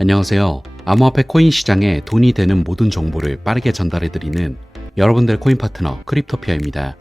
안녕하세요. 암호화폐 코인 시장에 돈이 되는 모든 정보를 빠르게 전달해드리는 여러분들 코인 파트너 크립토피아입니다.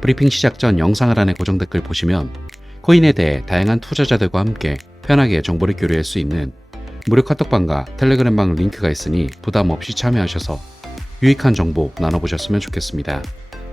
브리핑 시작 전 영상 하단의 고정 댓글 보시면 코인에 대해 다양한 투자자들과 함께 편하게 정보를 교류할 수 있는 무료 카톡방과 텔레그램방 링크가 있으니 부담 없이 참여하셔서 유익한 정보 나눠보셨으면 좋겠습니다.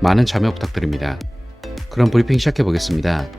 많은 참여 부탁드립니다. 그럼 브리핑 시작해 보겠습니다.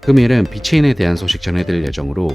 금일은 비체인에 대한 소식 전해드릴 예정으로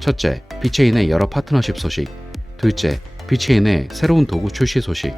첫째, 비체인의 여러 파트너십 소식. 둘째, 비체인의 새로운 도구 출시 소식.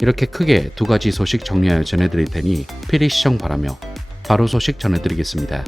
이렇게 크게 두 가지 소식 정리하여 전해드릴 테니 필히 시청 바라며 바로 소식 전해드리겠습니다.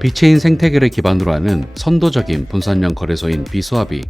비체인 생태계를 기반으로 하는 선도적인 분산형 거래소인 비스왑이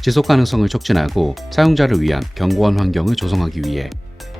지속 가능성을 촉진하고 사용자를 위한 견고한 환경을 조성하기 위해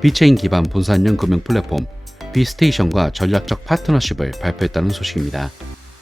비체인 기반 분산형 금융 플랫폼 비스테이션과 전략적 파트너십을 발표했다는 소식입니다.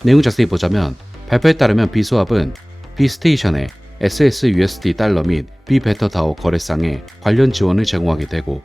내용 자세히 보자면 발표에 따르면 비스왑은 비스테이션에 SSUSD 달러 및 비베터다오 거래상에 관련 지원을 제공하게 되고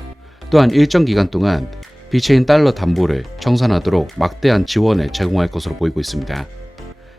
또한 일정 기간 동안 비체인 달러 담보를 청산하도록 막대한 지원을 제공할 것으로 보이고 있습니다.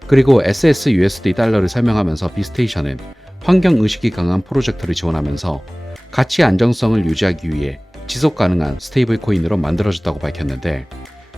그리고 SSUSD 달러를 설명하면서 비스테이션은 환경 의식이 강한 프로젝트를 지원하면서 가치 안정성을 유지하기 위해 지속 가능한 스테이블 코인으로 만들어졌다고 밝혔는데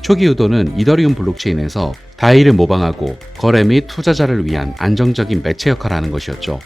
초기 의도는 이더리움 블록체인에서 다이를 모방하고 거래 및 투자자를 위한 안정적인 매체 역할을 하는 것이었죠.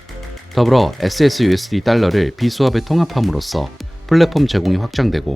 더불어 SSUSD 달러를 비수합에 통합함으로써 플랫폼 제공이 확장되고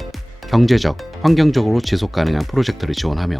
경제적, 환경적으로 지속 가능한 프로젝트를 지원하며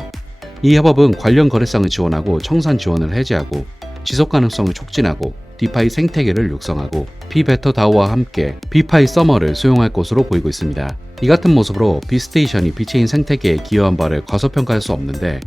이 협업은 관련 거래상을 지원하고 청산 지원을 해제하고 지속 가능성을 촉진하고 디파이 생태계를 육성하고 비베터 다오와 함께 비파이 서머를 수용할 것으로 보이고 있습니다. 이 같은 모습으로 비스테이션이 비체인 생태계에 기여한 바를 과소평가할 수 없는데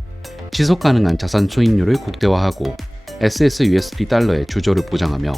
지속 가능한 자산 수익률을 국대화하고 SSUSD 달러의 주조를 보장하며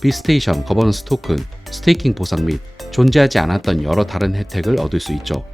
비스테이션 거버넌스 토큰, 스테이킹 보상 및 존재하지 않았던 여러 다른 혜택을 얻을 수 있죠.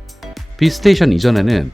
비스테이션 이전에는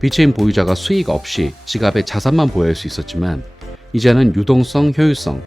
비체인 보유자가 수익 없이 지갑에 자산만 보유할 수 있었지만 이제는 유동성, 효율성,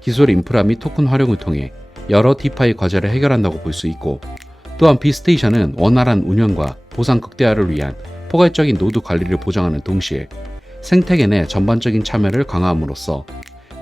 기술 인프라 및 토큰 활용을 통해 여러 디파이 과제를 해결한다고 볼 수 있고 또한 비스테이션은 원활한 운영과 보상 극대화를 위한 포괄적인 노드 관리를 보장하는 동시에 생태계 내 전반적인 참여를 강화함으로써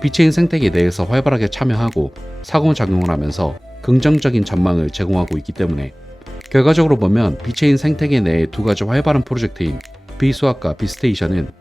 비체인 생태계 내에서 활발하게 참여하고 상호작용을 하면서 긍정적인 전망을 제공하고 있기 때문에 결과적으로 보면 비체인 생태계 내의 두 가지 활발한 프로젝트인 비수학과 비스테이션은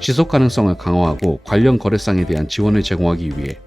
지속 가능성을 강화하고 관련 거래상에 대한 지원을 제공하기 위해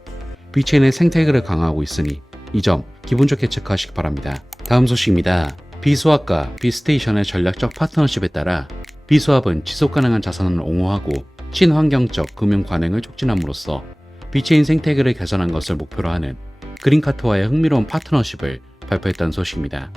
비체인의 생태계를 강화하고 있으니 이 점 기분 좋게 체크하시기 바랍니다. 다음 소식입니다. 비수학과 비스테이션의 전략적 파트너십에 따라 비수합은 지속 가능한 자산을 옹호하고 친환경적 금융 관행을 촉진함으로써 비체인 생태계를 개선한 것을 목표로 하는 그린카트와의 흥미로운 파트너십을 발표했다는 소식입니다.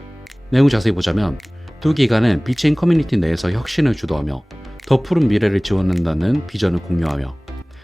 내용 자세히 보자면 두 기관은 비체인 커뮤니티 내에서 혁신을 주도하며 더 푸른 미래를 지원한다는 비전을 공유하며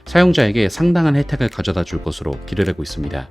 사용자에게 상당한 혜택을 가져다 줄 것으로 기대되고 있습니다.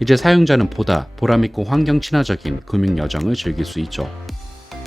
이제 사용자는 보다 보람있고 환경 친화적인 금융 여정을 즐길 수 있죠.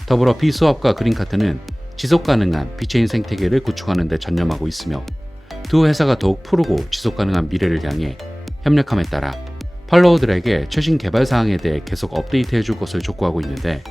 더불어 비수업과 그린카트는 지속 가능한 비체인 생 태계를 구축하는 데 전념하고 있으며 두 회사가 더욱 푸르고 지속 가능한 미래를 향해 협력함에 따라 팔로워들에게 최신 개발 사항에 대해 계속 업데이트해 줄 것을 촉구하고 있는데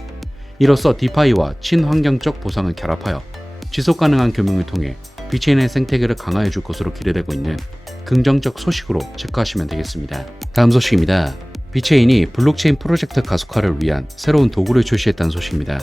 이로써 디파이와 친환경적 보상을 결합하여 지속 가능한 금융을 통해 비체인의 생태계를 강화해 줄 것으로 기대되고 있는 긍정적 소식으로 체크하시면 되겠습니다. 다음 소식입니다. 비체인이 블록체인 프로젝트 가속화를 위한 새로운 도구를 출시했다는 소식입니다.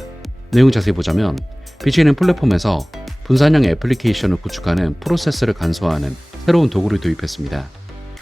내용 자세히 보자면 비체인은 플랫폼에서 분산형 애플리케이션을 구축하는 프로세스를 간소화하는 새로운 도구를 도입했습니다.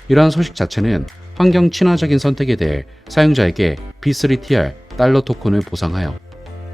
이러한 소식 자체는 환경 친화적인 선택에 대해 사용자에게 B3TR 달러 토큰을 보상하여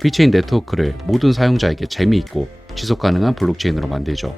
비체인 네트워크를 모든 사용자에게 재미있고 지속 가능한 블록체인으로 만들죠.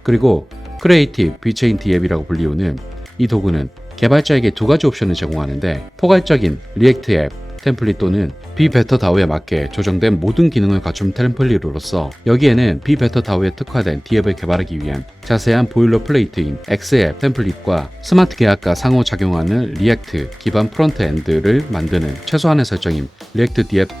그리고 크리에이티브 비체인 디앱이라고 불리우는 이 도구는 개발자에게 두 가지 옵션을 제공하는데 포괄적인 리액트 앱 템플릿 또는 비베터 다오에 맞게 조정된 모든 기능을 갖춘 템플릿으로서 여기에는 비베터 다오에 특화된 디앱을 개발하기 위한 자세한 보일러 플레이트인 X앱 템플릿과 스마트 계약과 상호작용하는 리액트 기반 프론트 엔드를 만드는 최소한의 설정인 리액트 디앱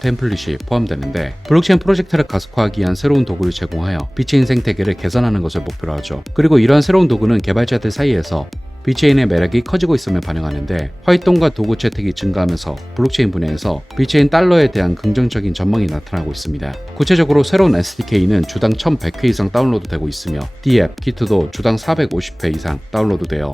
템플릿이 포함되는데 블록체인 프로젝트를 가속화하기 위한 새로운 도구를 제공하여 비체인 생태계를 개선하는 것을 목표로 하죠. 그리고 이러한 새로운 도구는 개발자들 사이에서 비체인의 매력이 커지고 있음을 반영하는데 활동과 도구 채택이 증가하면서 블록체인 분야에서 비체인 달러에 대한 긍정적인 전망이 나타나고 있습니다. 구체적으로 새로운 SDK는 주당 1100회 이상 다운로드되고 있으며 DF, 키트도 주당 450회 이상 다운로드되어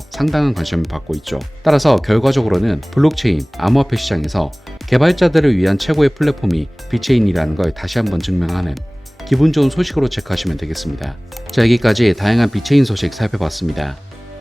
상당한 관심을 받고 있죠. 따라서 결과적으로는 블록체인, 암호화폐 시장에서 개발자들을 위한 최고의 플랫폼이 비체인이라는 걸 다시 한번 증명하는 기분 좋은 소식으로 체크하시면 되겠습니다. 자, 여기까지 다양한 비체인 소식 살펴봤습니다.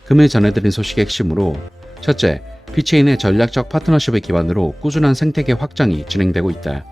금일 전해드린 소식의 핵심으로 첫째, 비체인의 전략적 파트너십을 기반으로 꾸준한 생태계 확장이 진행되고 있다.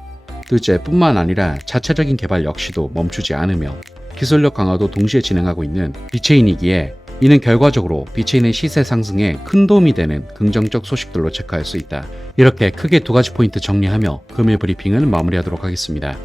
둘째, 뿐만 아니라 자체적인 개발 역시도 멈추지 않으며 기술력 강화도 동시에 진행하고 있는 비체인이기에 이는 결과적으로 비체인의 시세 상승에 큰 도움이 되는 긍정적 소식들로 체크할 수 있다. 이렇게 크게 두 가지 포인트 정리하며 금일 브리핑은 마무리하도록 하겠습니다.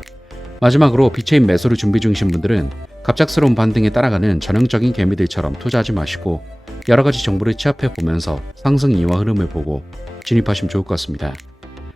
마지막으로 비체인 매수를 준비 중이신 분들은 갑작스러운 반등에 따라가는 전형적인 개미들처럼 투자하지 마시고 여러 가지 정보를 취합해 보면서 상승 이와 흐름을 보고 진입하시면 좋을 것 같습니다.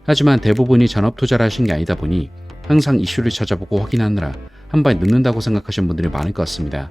하지만 대부분이 전업 투자를 하신 게 아니다 보니 항상 이슈를 찾아보고 확인하느라 한 발 늦는다고 생각하시는 분들이 많을 것 같습니다.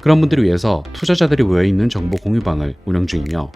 그런 분들을 위해서 투자자들이 모여있는 정보 공유방을 운영 중이며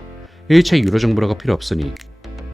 일체 유료 정보가 필요 없으니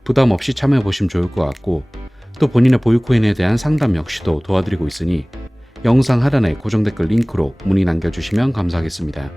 부담 없이 참여해 보시면 좋을 것 같고 또 본인의 보유코인에 대한 상담 역시도 도와드리고 있으니 영상 하단에 고정 댓글 링크로 문의 남겨주시면 감사하겠습니다.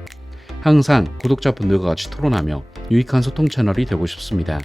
항상 구독자분들과 같이 토론하며 유익한 소통 채널이 되고 싶습니다.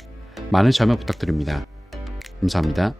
많은 참여 부탁드립니다. 감사합니다.